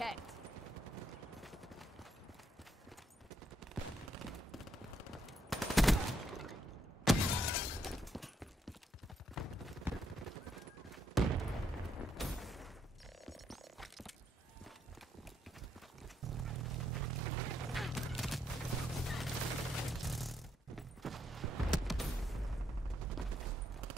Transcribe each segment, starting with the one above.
Smoke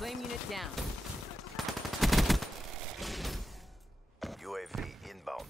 Flame unit down. UAV inbound.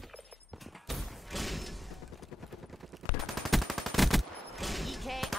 EKIA.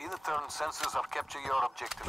In turn, sensors have captured your objective.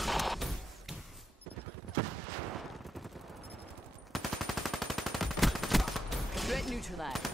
Threat neutralized.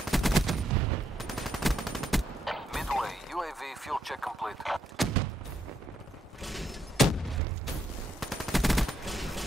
Midway, UAV fuel check complete.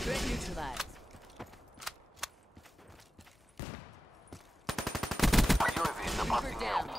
Threat neutralized. UAV down.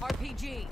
RPG.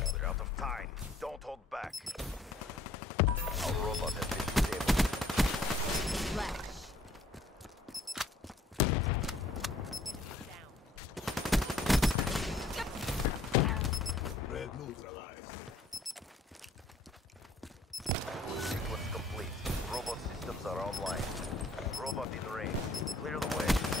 Robot in range. Clear the way.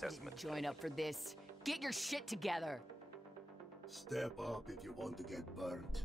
Debrief and reassessment. Join up for this. Get your shit together. Step up if you want to get burnt.